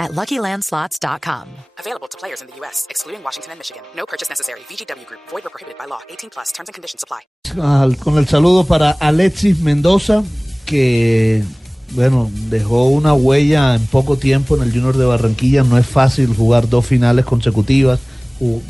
at LuckyLandSlots.com. Available to players in the U.S., excluding Washington and Michigan. No purchase necessary. VGW Group. Void or prohibited by law. 18 plus. Terms and conditions apply. Al- con el saludo para Alexis Mendoza, que bueno, dejó una huella en poco tiempo en el Junior de Barranquilla. No es fácil jugar dos finales consecutivas,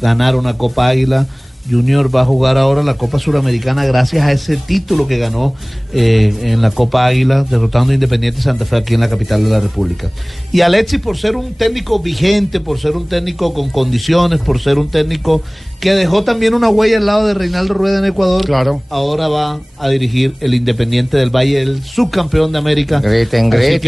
ganar una Copa Águila. Junior va a jugar ahora la Copa Suramericana gracias a ese título que ganó eh, en la Copa Águila, derrotando a Independiente Santa Fe aquí en la capital de la República. Y Alexis, por ser un técnico vigente, por ser un técnico con condiciones, por ser un técnico que dejó también una huella al lado de Reinaldo Rueda en Ecuador, Claro. ahora va a dirigir el Independiente del Valle, el subcampeón de América. Griten, Así griten,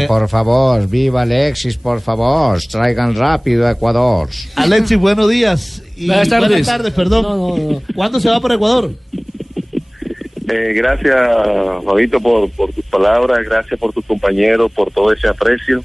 que, por favor. Viva Alexis, por favor. Traigan rápido a Ecuador. Alexis, buenos días. Y Buenas tardes. Buenas tardes, perdón. No, no, no. ¿Cuándo se va para Ecuador? Eh, gracias, Fabito, por, por tus palabras, gracias por tus compañeros, por todo ese aprecio.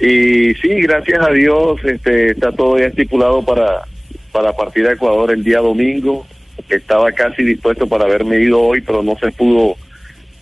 Y sí, gracias a Dios, este, está todo ya estipulado para, para partir a Ecuador el día domingo. Estaba casi dispuesto para haberme ido hoy, pero no se pudo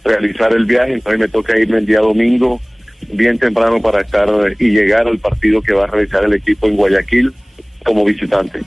realizar el viaje, entonces me toca irme el día domingo, bien temprano para estar y llegar al partido que va a realizar el equipo en Guayaquil como visitante.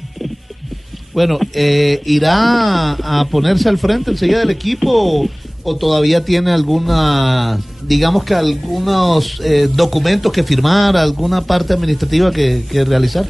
Bueno, eh, ¿irá a ponerse al frente enseguida del equipo o, todavía tiene alguna, digamos que algunos eh, documentos que firmar, alguna parte administrativa que, que realizar?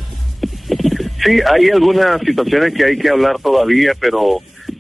Sí, hay algunas situaciones que hay que hablar todavía, pero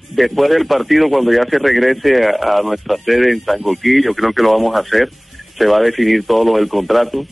después del partido, cuando ya se regrese a, a nuestra sede en San Joaquín, yo creo que lo vamos a hacer. Se va a definir todo lo del contrato.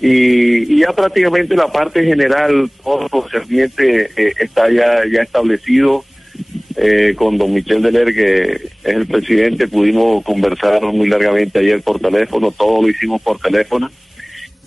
Y, y ya prácticamente la parte general, todo concerniente eh, está ya, ya establecido. Eh, con don Michel Deler, que es el presidente, pudimos conversar muy largamente ayer por teléfono, todo lo hicimos por teléfono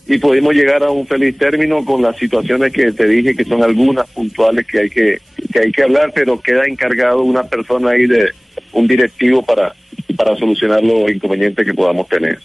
y pudimos llegar a un feliz término con las situaciones que te dije que son algunas puntuales que hay que que hay que hablar pero queda encargado una persona ahí de un directivo para para solucionar los inconvenientes que podamos tener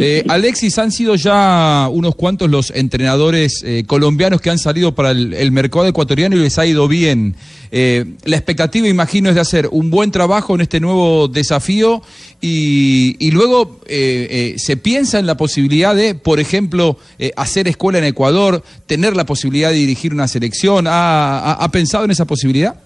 Eh, Alexis, han sido ya unos cuantos los entrenadores eh, colombianos que han salido para el, mercado ecuatoriano y les ha ido bien. Eh, la expectativa, imagino, es de hacer un buen trabajo en este nuevo desafío y, luego eh, eh, se piensa en la posibilidad de, por ejemplo, hacer escuela en Ecuador, tener la posibilidad de dirigir una selección. ¿Ha, ha- ha pensado en esa posibilidad?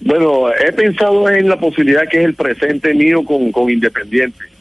Bueno, he pensado en la posibilidad que es el presente mío con, con Independiente.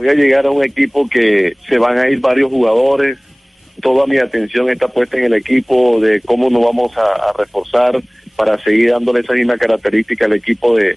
Voy a llegar a un equipo que se van a ir varios jugadores. Toda mi atención está puesta en el equipo de cómo nos vamos a, reforzar para seguir dándole esa misma característica al equipo de,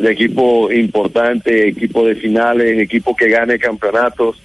equipo importante, equipo de finales, equipo que gane campeonatos,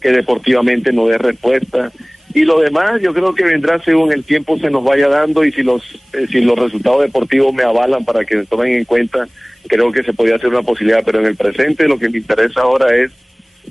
que deportivamente no dé respuesta. Y lo demás yo creo que vendrá según el tiempo se nos vaya dando y si los eh, si los resultados deportivos me avalan para que se tomen en cuenta, creo que se podría hacer una posibilidad, pero en el presente lo que me interesa ahora es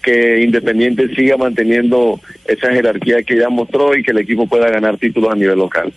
que Independiente siga manteniendo esa jerarquía que ya mostró y que el equipo pueda ganar títulos a nivel local.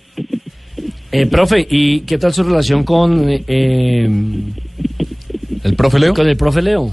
Eh, profe, ¿y qué tal su relación con, eh, ¿El profe Leo? con el profe Leo?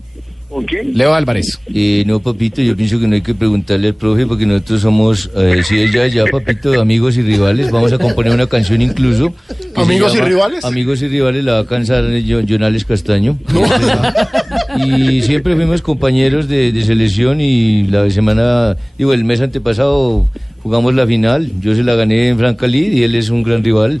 ¿Con quién? Leo Álvarez. Eh, no, papito, yo pienso que no hay que preguntarle al profe porque nosotros somos, eh, si es ya, ya, papito, amigos y rivales. Vamos a componer una canción incluso. ¿Amigos y rivales? Amigos y rivales la va a cansar Jonales Castaño. y siempre fuimos compañeros de, de selección y la semana, digo, el mes antepasado jugamos la final. Yo se la gané en Francalí y él es un gran rival.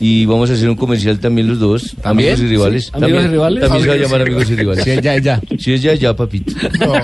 Y vamos a hacer un comercial también los dos, ¿También? amigos y rivales. Sí, ¿amigos y rivales? También se va a llamar amigos y rivales. Sí, ya, ya. Si es ya, ya, papito.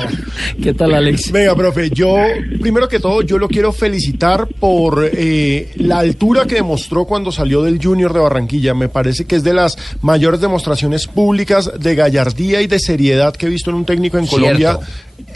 ¿Qué tal, Alex? Venga, profe, yo, primero que todo, yo lo quiero felicitar por eh, la altura que demostró cuando salió del Junior de Barranquilla. Me parece que es de las mayores demostraciones públicas de gallardía y de seriedad que he visto en un técnico en Colombia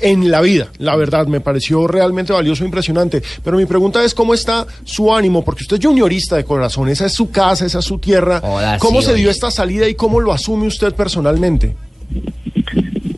en la vida. La verdad, me pareció realmente valioso e impresionante. Pero mi pregunta es, ¿cómo está su ánimo? Porque usted es juniorista de corazón, esa es su casa, esa es su tierra. ¿Cómo sí, se dio oye. esta salida y cómo lo asume usted personalmente?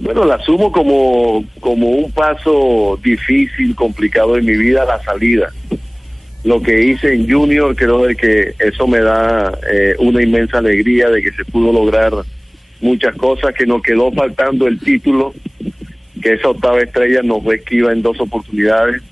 Bueno, la asumo como, como un paso difícil, complicado en mi vida, la salida. lo que hice en Junior, creo de que eso me da eh, una inmensa alegría de que se pudo lograr muchas cosas, que nos quedó faltando el título, que esa octava estrella nos fue esquiva en dos oportunidades,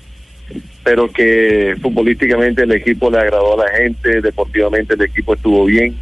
pero que futbolísticamente el equipo le agradó a la gente, deportivamente el equipo estuvo bien,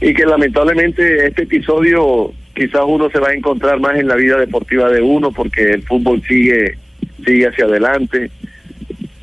y que lamentablemente este episodio quizás uno se va a encontrar más en la vida deportiva de uno, porque el fútbol sigue, sigue hacia adelante.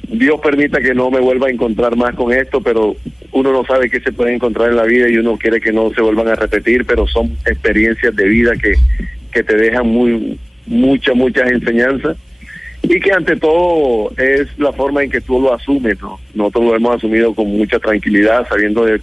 Dios permita que no me vuelva a encontrar más con esto, pero uno no sabe qué se puede encontrar en la vida y uno quiere que no se vuelvan a repetir, pero son experiencias de vida que, que te dejan muy muchas, muchas enseñanzas y que ante todo es la forma en que tú lo asumes, ¿no? Nosotros lo hemos asumido con mucha tranquilidad, sabiendo de,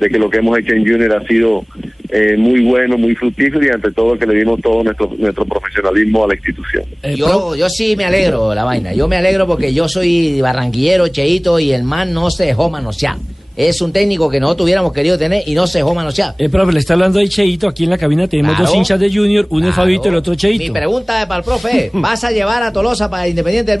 de que lo que hemos hecho en Junior ha sido eh, muy bueno, muy fructífero y ante todo que le dimos todo nuestro, nuestro profesionalismo a la institución. Eh, yo, yo sí me alegro la vaina, yo me alegro porque yo soy barranquillero, cheito, y el man no se dejó manosear. Es un técnico que nosotros hubiéramos querido tener y no se dejó manosear. Eh, profe, le está hablando ahí Cheito, aquí en la cabina tenemos dos hinchas de Junior, uno es Fabito y el otro Cheito. Mi pregunta es para el profe, ¿vas a llevar a Tolosa para Independiente del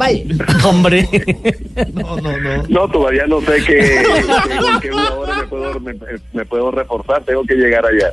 Valle? Hombre. no, no, no. No, todavía no sé qué, qué, jugadores me puedo, me, puedo, reforzar, tengo que llegar allá.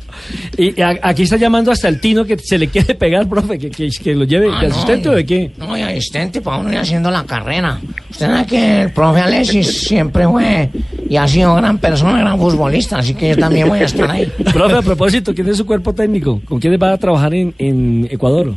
Y aquí está llamando hasta el Tino que se le quiere pegar, profe, que, que, lo lleve de asistente o de qué. No, de asistente para uno ir haciendo la carrera. Usted sabe que el profe Alexis siempre fue y ha sido gran persona, gran futbolista, así que yo también voy a estar ahí. Profe, a propósito, ¿quién es su cuerpo técnico? ¿Con quiénes va a trabajar en, en Ecuador?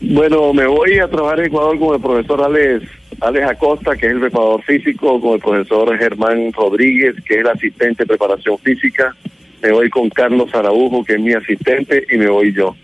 Bueno, me voy a trabajar en Ecuador con el profesor Alex, Alex Acosta, que es el preparador físico, con el profesor Germán Rodríguez, que es el asistente de preparación física. Me voy con Carlos Araujo, que es mi asistente, y me voy yo.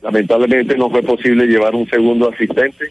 Lamentablemente no fue posible llevar un segundo asistente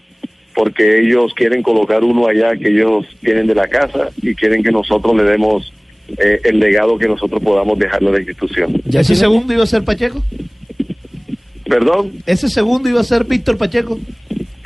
porque ellos quieren colocar uno allá que ellos tienen de la casa y quieren que nosotros le demos eh, el legado que nosotros podamos dejarle a la institución. ¿Ya ese segundo iba a ser Pacheco? ¿Perdón? ¿Ese segundo iba a ser Víctor Pacheco?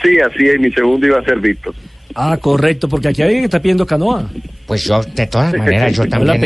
Sí, así es, mi segundo iba a ser Víctor. Ah, correcto, porque aquí alguien está pidiendo canoa. Pues yo, de todas maneras, yo también.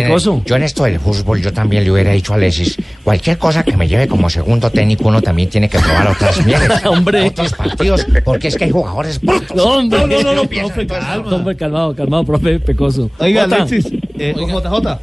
Yo en esto del fútbol, yo también le hubiera dicho a Alexis, cualquier cosa que me lleve como segundo técnico, uno también tiene que probar otras mieles. hombre. Otros partidos, porque es que hay jugadores No, hombre, no, no, no, profe, Hombre, calmado, calmado, profe Pecoso. Oiga, Alexis, eh, JJ.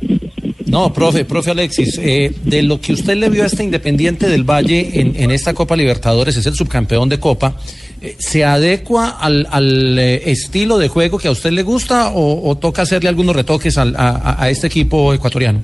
No, profe, profe Alexis, eh, de lo que usted le vio a este Independiente del Valle en, en esta Copa Libertadores, es el subcampeón de Copa. Eh, ¿Se adecua al, al eh, estilo de juego que a usted le gusta o, toca hacerle algunos retoques al, a, este equipo ecuatoriano?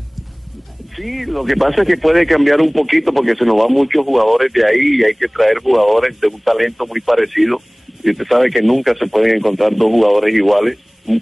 Sí, lo que pasa es que puede cambiar un poquito porque se nos van muchos jugadores de ahí y hay que traer jugadores de un talento muy parecido. Y usted sabe que nunca se pueden encontrar dos jugadores iguales,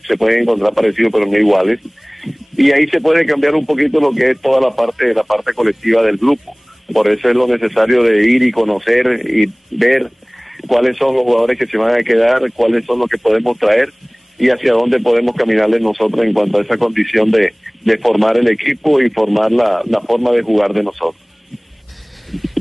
se pueden encontrar parecidos pero no iguales. Y ahí se puede cambiar un poquito lo que es toda la parte, la parte colectiva del grupo. Por eso es lo necesario de ir y conocer y ver cuáles son los jugadores que se van a quedar, cuáles son los que podemos traer y hacia dónde podemos caminarle nosotros en cuanto a esa condición de, de formar el equipo y formar la, la forma de jugar de nosotros.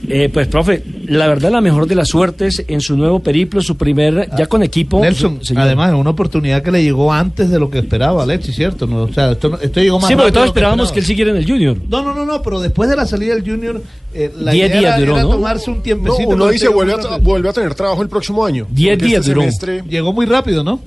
Eh, pues, profe, la verdad, la mejor de las suertes en su nuevo periplo, su primer, ya con equipo. Nelson, además, es una oportunidad que le llegó antes de lo que esperaba Alexis, ¿cierto? No, o sea, esto, esto llegó más Sí, porque todos esperábamos que, él siguiera en el Junior. No, no, no, no, pero después de la salida del Junior, eh, la Diez idea días duró, ¿no? tomarse un tiempecito. No, uno dice, vuelve a, vuelve a tener trabajo el próximo año. Diez días este duró. Llegó muy rápido, ¿no?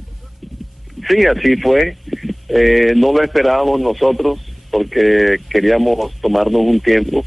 Sí, así fue. Eh, no lo esperábamos nosotros porque queríamos tomarnos un tiempo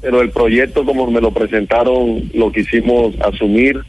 pero el proyecto como me lo presentaron lo quisimos asumir,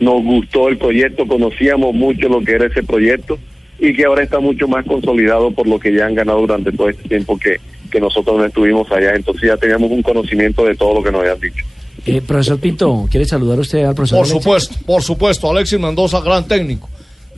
nos gustó el proyecto, conocíamos mucho lo que era ese proyecto y que ahora está mucho más consolidado por lo que ya han ganado durante todo este tiempo que, que nosotros no estuvimos allá, entonces ya teníamos un conocimiento de todo lo que nos habían dicho. Eh, profesor Pinto, ¿quiere saludar usted al profesor? Por supuesto, por supuesto, Alexis Mendoza, gran técnico.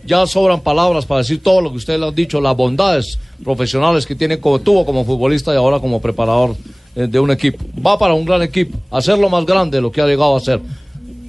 Ya sobran palabras para decir todo lo que ustedes le han dicho, las bondades profesionales que tiene como tuvo como futbolista y ahora como preparador eh, de un equipo. Va para un gran equipo, hacerlo más grande de lo que ha llegado a ser.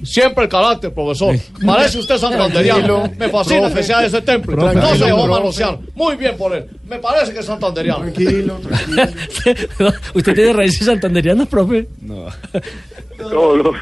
Siempre el carácter, profesor. Parece usted santanderiano. Me fascina que sea de ese templo. no se dejó manosear. Muy bien por él. Me parece que es santanderiano. Tranquilo, tranquilo. ¿Usted tiene raíces santanderianas, profe? No. no, no.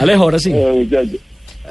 Alejo, ahora sí. muchachos.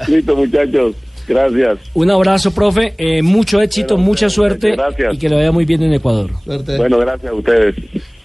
Listo, muchachos. Gracias. Un abrazo, profe. Eh, mucho éxito, mucha suerte. Gracias. Y que le vaya muy bien en Ecuador. Bueno, gracias a ustedes.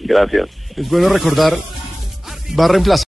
Gracias. Es bueno recordar, va a reemplazar.